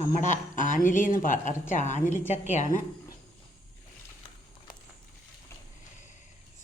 നമ്മുടെ ആഞ്ഞിലിയിൽ നിന്ന് പറിച്ച ആഞ്ഞിലിച്ചക്കയാണ്.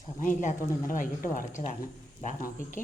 സമയമില്ലാത്തതുകൊണ്ട് ഇന്നലെ വൈകിട്ട് പറിച്ചതാണ്. ഇതാ നോക്കിക്കേ.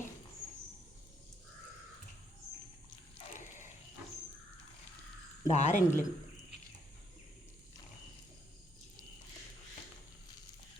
ഇതാരെങ്കിലും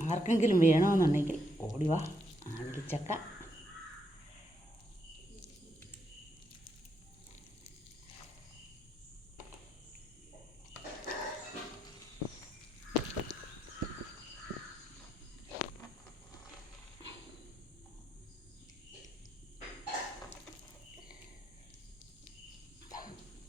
ആർക്കെങ്കിലും വേണമെന്നുണ്ടെങ്കിൽ ഓടിവാ ആഞ്ഞിലിച്ചക്ക.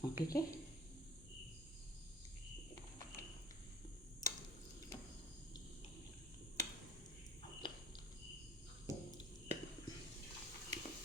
നോക്കിക്കേ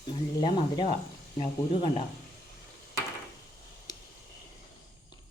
നല്ല മധുരമാണ് ഞാൻ കുരു കണ്ട?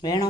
വേണോ?